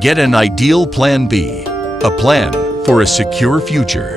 Get an ideal Plan B, a plan for a secure future,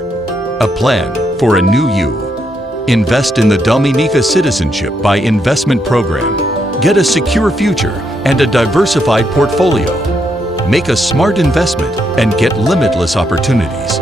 a plan for a new you. Invest in the Dominica Citizenship by Investment Program. Get a secure future and a diversified portfolio. Make a smart investment and get limitless opportunities.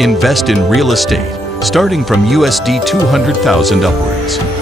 Invest in real estate starting from USD 200,000 upwards.